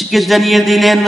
কে জানিয়ে দিলেন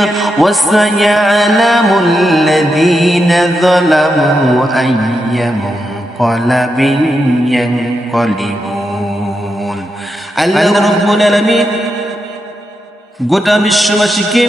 গোটা বিশ্ববাসীকে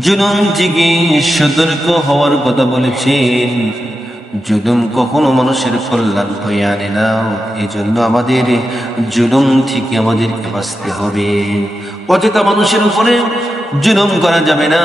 জুলুম থেকে সতর্ক হওয়ার কথা বলেছেন। জুলুম কখনো মানুষের কল্যাণ হয়ে আনে না। এই জন্য আমাদের জুলুম থেকে আমাদেরকে বাঁচতে হবে। অচেতা মানুষের উপরে জুলুম করা যাবে না।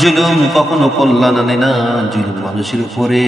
জুলুম কখনো কল্যাণ আনে না। জুলুম মানুষের উপরে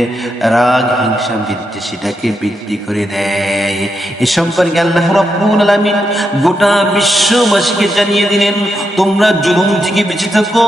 রাগ, হিংসা বৃদ্ধি সেটাকে বৃদ্ধি করে দেয়। এ সম্পর্কে আল্লাহ রাব্বুল আলামিন গোটা বিশ্ববাসীকে জানিয়ে দিলেন, তোমরা জুলুম থেকে বেঁচে থাকো।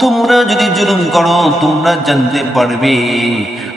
তোমরা যদি জুলুম করো, তোমরা জানতে পারবে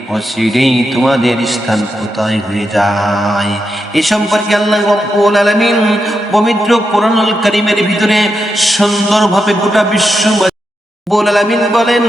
অচিরেই তোমাদের স্থান কোথায় হয়ে যায়। এ সম্পর্কে আল্লাহ রব্বুল আলামিন পবিত্র কোরআনুল কারীমের ভিতরে সুন্দরভাবে গোটা বিশ্ব বলেন,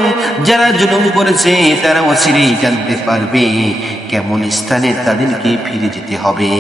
যারা জুলুম করেছে, তারা অচিরেই জানতে পারবে কেমন স্থানে তাদেরকে ফিরে যেতে হবে।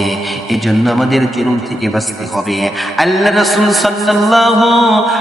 এই জন্য আমাদের জুলুম থেকে বাঁচতে হবে। আল্লাহ রাসূল সাল্লাল্লাহু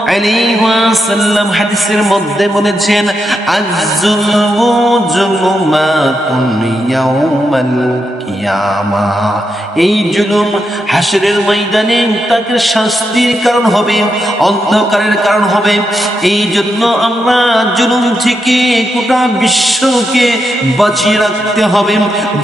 আলাইহি হাদিসের মধ্যে বলেছেন যুলুমাতুন ইয়াউমাল কিয়ামা। এই জুলুম হাসরের ময়দানে তাকে শাস্তির কারণ হবে, অন্ধকারের কারণ হবে। এই জন্য আমরা জুলুম থেকে গোটা বিশ্বকে বাঁচিয়ে রাখতে হবে।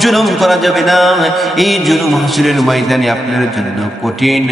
জুলুম করা যাবে না। এই জুলুম হাসরের ময়দানে আপনার জন্য কঠিন,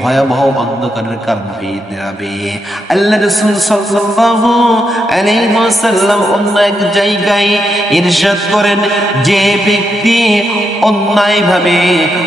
ভয়াবহ অন্ধকারের কারণ হয়ে দাঁড়াবে। আল্লাহ রাসূল সাল্লাল্লাহু আলাইহি ওয়াসাল্লাম অন্য এক জায়গায় ইরশাদ করেন, যে ব্যক্তি অন্যায়ভাবে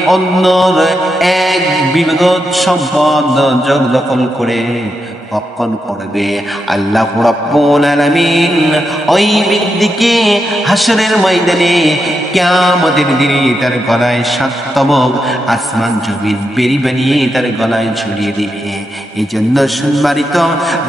অন্যর এক বিগত সম্পদ জগদখল করে ভক্ষণ করবে। আল্লাহ রব্বুল আলামিন ওই ব্যক্তিকে হাসরের ময়দানে কিয়ামতের দিনে তার গলায় সাততমক আসমান জমিন বেরি বানিয়ে তার গলায় ঝুলিয়ে দিবে। এই জন্য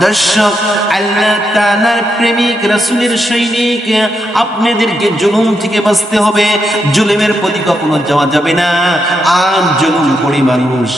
দর্শক, আল্লাহ তাআলার প্রেমিক, রাসূলের সৈনিক, আপনাদেরকে জুলুম থেকে বাঁচতে হবে। জুলুমের প্রতি কখনো যাওয়া যাবে না। আর জুলুম করে মানুষ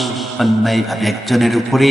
অন্যায় ভাবে একজনের উপরে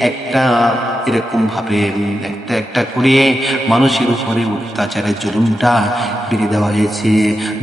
একটা এরকম ভাবে, একটা একটা করে মানুষের উপরে অত্যাচারের জুলুমটা বেড়ে দেওয়া হয়েছে।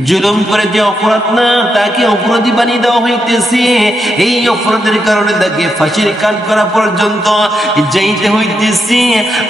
জুলুম করে যে অপরাধ না, তাকে অপরাধী বানিয়ে দেওয়া হইতেছে। এই অপরাধের কারণে তাকে ফাঁসির কাজ করা পর্যন্ত যাইতে হইতেছে।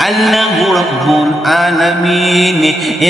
আল্লাহ রাব্বুল আলামিন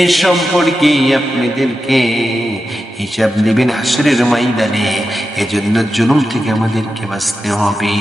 এ সম্পর্কে আপনাদেরকে হিসাব নেবেন আসরের ময়দানে এজন্য জুলুম থেকে আমাদেরকে বাঁচতে হবে।